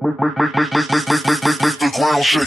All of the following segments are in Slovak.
Make, make, make, make, make, make, make, make, make, the ground shake.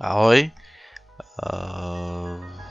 Ahoj. Uh,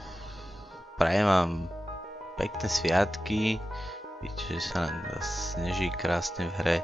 prajem vám pekné sviatky. Vidíte, že sa sneží krásne v hre.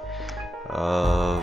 Uh,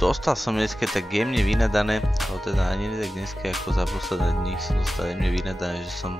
dostal som dneska tak jemne vynadané, ale teda ani tak dneska ako za posledné dní som dostal jemne vynadané, že som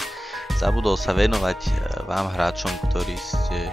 zabudol sa venovať eh, vám hráčom, ktorí ste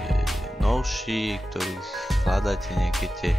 novší, ktorí hľadáte nejaké tie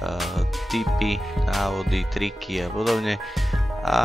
uh, tipy, návody, triky a podobne. A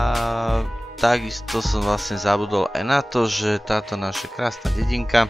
takisto som vlastne zabudol aj na to, že táto naša krásna dedinka,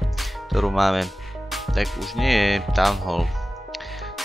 ktorú máme, tak už nie je Town Hall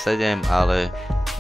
7, ale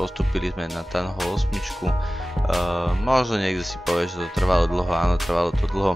postupili sme na Town Hall 8. Uh, možno niekto si povie, že to trvalo dlho, áno, trvalo to dlho.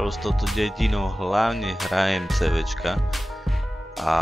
S touto dedinou hlavne hrajem CVčka a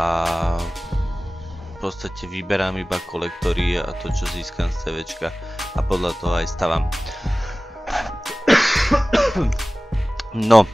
v podstate vyberám iba kolektory a to čo získam z CVčka a podľa toho aj stavam. No,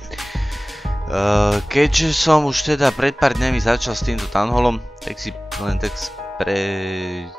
Uh, keďže som už teda pred pár dňami začal s týmto townhallom, tak si len tak pre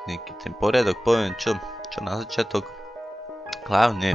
nejaký ten poriadok poviem čo, čo na začiatok. Hlavne,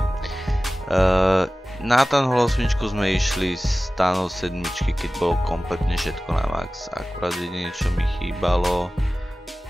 uh, na townhall 8 sme išli z townhall 7, keď bolo kompletne všetko na max, akurát jedine čo mi chýbalo,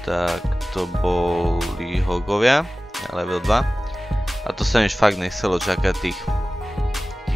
tak to boli hogovia, level 2. A to sa mi fakt nechcelo čakať tých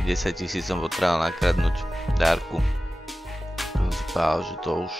10 tisíc som potreboval nakradnúť Darku. Som si povedal, že to už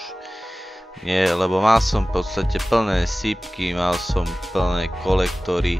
nie, lebo mal som v podstate plné sípky, mal som plné kolektory,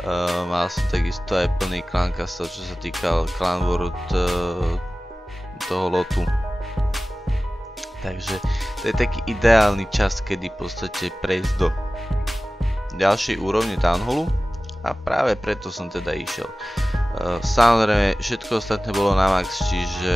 uh, mal som takisto aj plný clan castle, čo sa týkal clan world uh, toho lotu. Takže to je taký ideálny čas, kedy v podstate prejsť do ďalšej úrovne Townhallu a práve preto som teda išiel. Uh, samozrejme, všetko ostatné bolo na max, čiže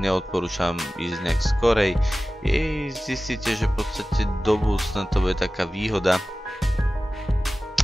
neodporúčam ísť nejak skorej. Je, zistíte, že v podstate do budúcna to bude taká výhoda.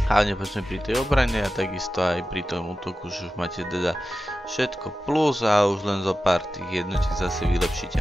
Hlavne počne pri tej obrane a takisto aj pri tom útoku, že už máte teda všetko plus a už len zo pár tých jednotiek zase vylepšíte.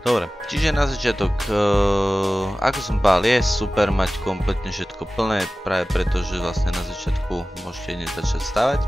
Dobre, čiže na začiatok, uh, ako som bál, je super mať kompletne všetko plné, práve preto, že vlastne na začiatku môžete hneď začať stavať.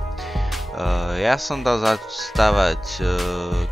Uh, ja som dal stavať uh,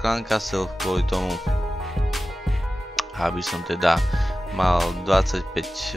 Clan Castle kvôli tomu, aby som teda mal 25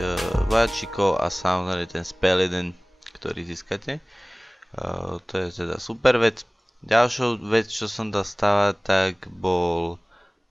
uh, a samozrejme ten spell jeden, ktorý získate. To je teda super vec. Ďalšou vec, čo som dal stavať, tak bol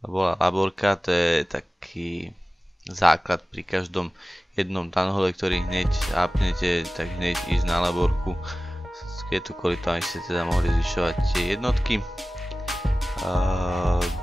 bola laborka, to je taký základ pri každom jednom tanhole, ktorý hneď apnete, tak hneď ísť na laborku. Je to kvôli tomu, aby ste teda mohli zvyšovať tie jednotky.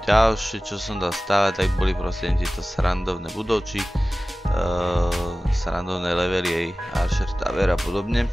Ďalšie, čo som dal stavať, tak boli proste tieto srandovné budovči, uh, srandovné levely, aj Archer Tower a podobne.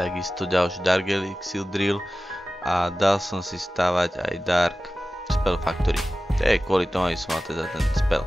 Takisto ďalší Dark Elixir Drill a dal som si stavať aj Dark Spell Factory. To je kvôli tomu, aby som mal teda ten spell.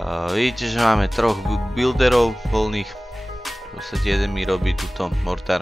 Uh, vidíte, že máme troch builderov voľných. V podstate jeden mi robí túto mortar.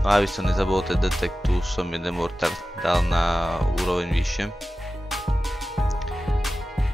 No aby som nezabol ten detect, tu som jeden mortar dal na úroveň vyššie.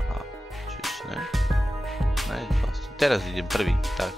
Vlastne. Teraz idem prvý, tak.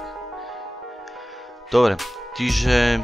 Dobre, čiže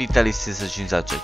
pýtali ste sa čím začať.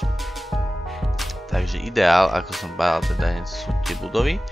Takže ideál, ako som povedal, teda sú tie budovy.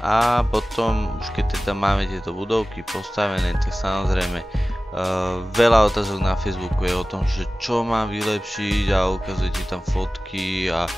A potom, už keď teda máme tieto budovky postavené, tak samozrejme uh, veľa otázok na Facebooku je o tom, že čo mám vylepšiť a ukazujete tam fotky a,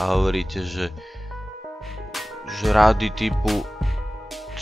a hovoríte, že, že rady typu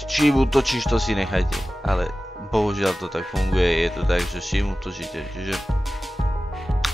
čím utočíš, to si nechajte. Ale bohužiaľ to tak funguje, je to tak, že čím utočíte. Čiže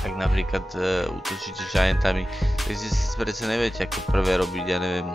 ak napríklad uh, útočíte giantami, tak si predsa neviete ako prvé robiť, ja neviem,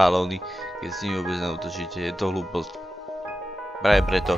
balóny, keď s nimi vôbec neútočíte, je to hlúposť. Práve preto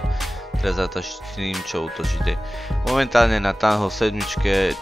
teraz zatačte tým, čo útočíte. Momentálne na Townhall 7,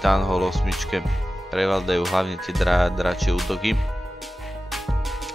Townhall 8 prevaldajú hlavne tie dra, dračie útoky.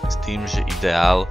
S tým, že ideál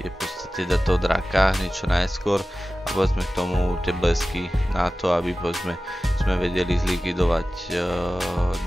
je v podstate dať toho draka niečo najskôr a povedzme k tomu tie blesky na to, aby povedzme sme vedeli zlikvidovať uh,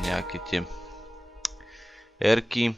nejaké tie erky.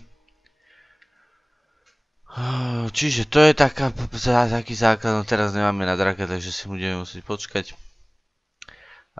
Čiže to je taká, taký základ, no teraz nemáme na draka, takže si budeme musieť počkať.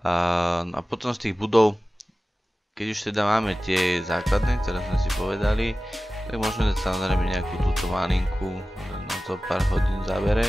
A, a potom z tých budov, keď už teda máme tie základné, ktoré sme si povedali, tak môžeme samozrejme nejakú túto malinku, na to pár hodín zabere,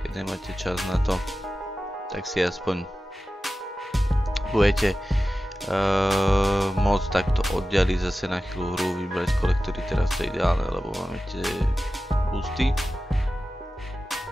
keď nemáte čas na to, tak si aspoň budete uh, môcť takto oddialiť zase na chvíľu hru, vybrať kolektory, teraz to je ideálne, lebo máme tie boosty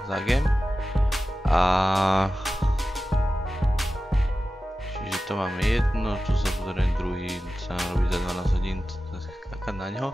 za game. A čiže to máme jedno, čo sa pozriem druhý, sa robí za 12 hodín, skákať na neho.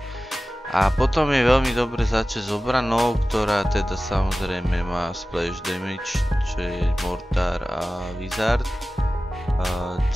A potom je veľmi dobre začať s obranou, ktorá teda samozrejme má splash damage, čo je Mortar a Wizard.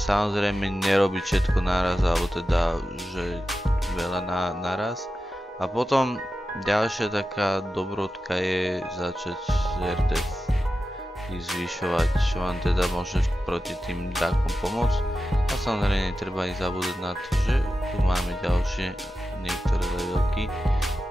Samozrejme nerobiť všetko naraz, alebo teda, že veľa na, naraz. A potom ďalšia taká dobrotka je začať s RTF ich zvyšovať, čo vám teda môže proti tým drakom pomôcť. A samozrejme netreba ich zabúdať na to, že tu máme ďalšie niektoré levelky.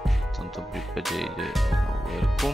V tomto prípade ide o novú erku.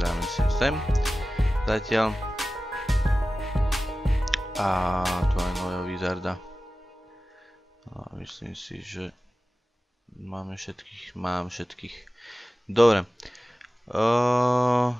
Dáme si sem. Zatiaľ. A tu aj nového wizarda. A myslím si, že máme všetkých, mám všetkých. Dobre. Uh,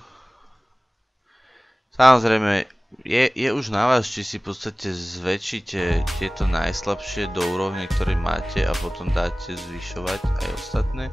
samozrejme, je, je už na vás, či si v podstate zväčšíte tieto najslabšie do úrovne, ktoré máte a potom dáte zvyšovať aj ostatné.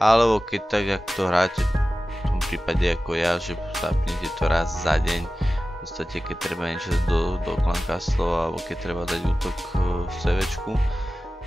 Alebo keď tak, ak to hráte v tom prípade ako ja, že zapnete to raz za deň, v podstate keď treba niečo do, do klankastlov alebo keď treba dať útok e, v CVčku,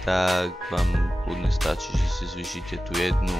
tak vám kľudne stačí, že si zvyšíte tú jednu,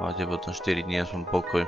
máte potom 4 dní aspoň pokoj.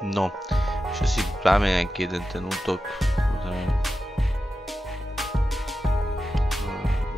No, ešte si dáme nejaký jeden ten útok.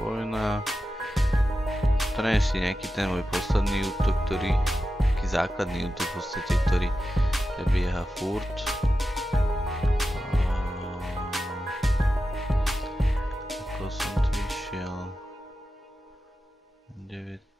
Vojna. Dostanem si nejaký ten môj posledný útok, ktorý, taký základný útok v podstate, ktorý prebieha furt. Ako som tu išiel? 19.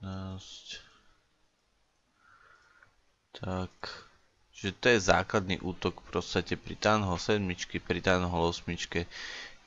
Tak. Čiže to je základný útok v podstate pri Tanhol 7, pri Tanhol 8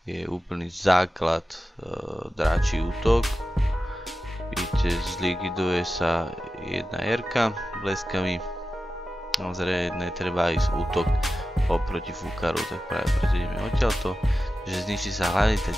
je úplný základ e, dráčí útok. Vidíte, zlikviduje sa jedna jerka bleskami. Samozrejme, netreba ísť útok oproti fúkaru, tak práve preto ideme odtiaľto. Že zničí sa hlavne tá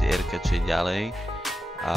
jerka, čo je ďalej. A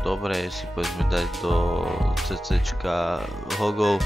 dobre si povedzme dať do CCčka hogov,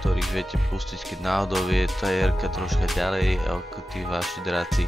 ktorých viete pustiť, keď náhodou je tá jerka troška ďalej ako tí vaši draci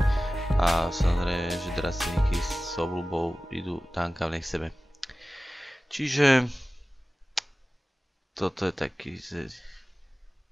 a samozrejme, že draceníky s obľubou idú tam kam sebe. Čiže toto je taký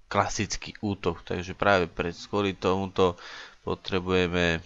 klasický útok, takže práve pred kvôli tomuto potrebujeme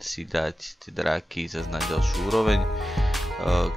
si dať tie dráky zase na ďalšiu úroveň.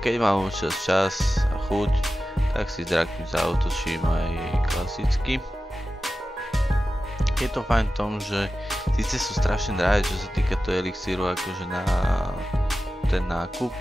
Keď mám čas, čas a chuť, tak si s drakmi zautočím aj klasicky. Je to fajn v tom, že síce sú strašne drahé, čo sa týka toho elixíru akože na ten nákup,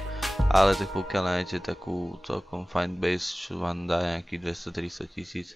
ale tak pokiaľ nájdete takú celkom fine base, čo vám dá nejakých 200-300 tisíc,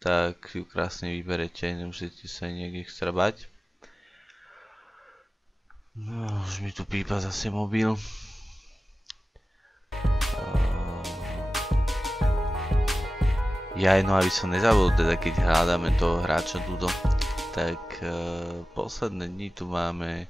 tak ju krásne vyberete, nemusíte sa niekde extra bať. No, už mi tu pípa zase mobil. Ja no aby som nezabudol, teda keď hľadáme toho hráča Dudo, tak uh, posledné dni tu máme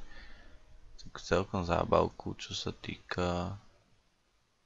celkom zábavku, čo sa týka...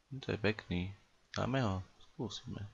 No, to je pekný. Dáme ho? Skúsime.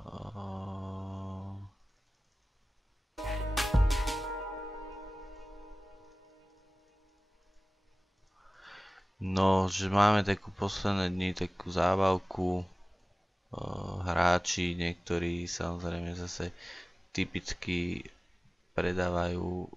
Uh... No, že máme takú posledné dni, takú zábavku, hráči, niektorí samozrejme zase typicky predávajú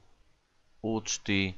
účty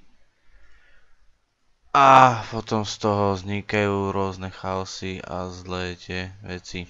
A potom z toho vznikajú rôzne chaosy a zlé tie veci.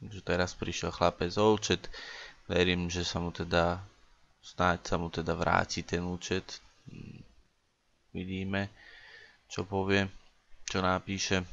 Takže teraz prišiel chlapec o účet. Verím, že sa mu teda, snáď sa mu teda vráti ten účet. Vidíme, čo povie, čo napíše.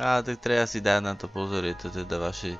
A tak treba si dať na to pozor, je to teda vaše,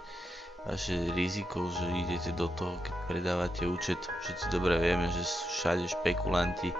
vaše riziko, že idete do toho, keď predávate účet. Všetci dobre vieme, že sú všade špekulanti,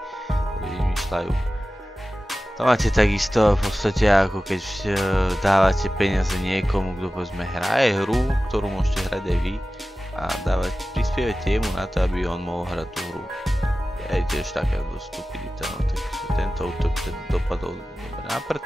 vymýšľajú. To máte takisto v podstate ako keď e, dávate peniaze niekomu, kto povedzme hraje hru, ktorú môžete hrať aj vy a dávať, prispievate jemu na to, aby on mohol hrať tú hru. Je tiež taká stupidita, no tak tento útok dopadol dobre na prd,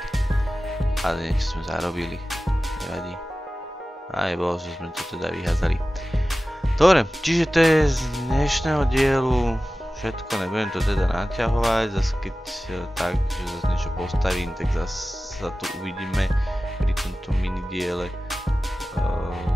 ale niečo sme zarobili, nevadí. Aj bolo, že sme to teda vyházali. Dobre, čiže to je z dnešného dielu všetko, nebudem to teda naťahovať, zase keď e, tak, že zase niečo postavím, tak zase sa tu uvidíme pri tomto mini diele, e,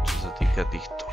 čo sa týka týchto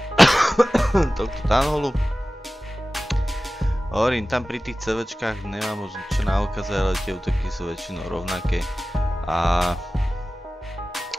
tohto tanholu. Hovorím, tam pri tých CVčkách nemám moc čo na okaze, ale tie útoky sú väčšinou rovnaké a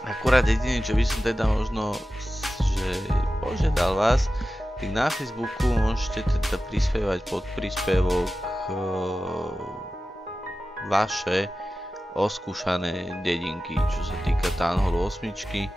akurát jediné, čo by som teda možno že požiadal vás, tak na Facebooku môžete teda prispievať pod príspevok e, vaše oskúšané dedinky, čo sa týka Townhallu 8. E,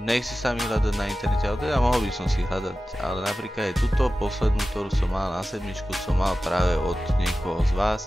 nech si sami hľadať na internete, ale teda mohol by som si hľadať, ale napríklad aj túto poslednú, ktorú som mal na sedmičku, som mal práve od niekoho z vás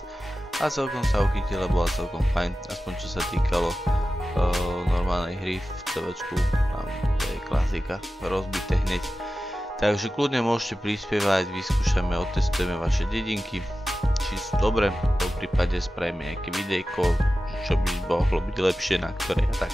a celkom sa uchytila, bola celkom fajn, aspoň čo sa týkalo uh, normálnej hry v CVčku, klasika, rozbité hneď. Takže kľudne môžete prispievať, vyskúšame, otestujeme vaše dedinky, či sú dobre, po prípade spravíme nejaké videjko, čo by mohlo byť lepšie na ktoré a tak.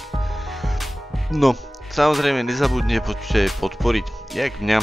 No, samozrejme nezabudnite podporiť jak mňa,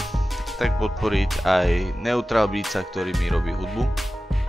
tak podporiť aj Neutral Beatsa, ktorý mi robí hudbu,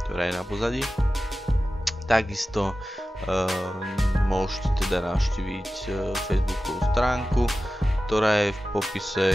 ktorá je na pozadí. Takisto môžete teda navštíviť uh, Facebookovú stránku, ktorá je v popise.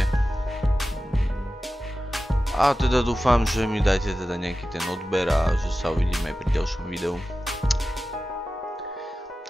A teda dúfam, že mi dáte teda nejaký ten odber a že sa uvidíme pri ďalšom videu.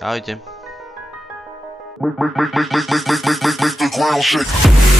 Ahojte. Make, make, make, make, make, make, make, make, make the ground shake.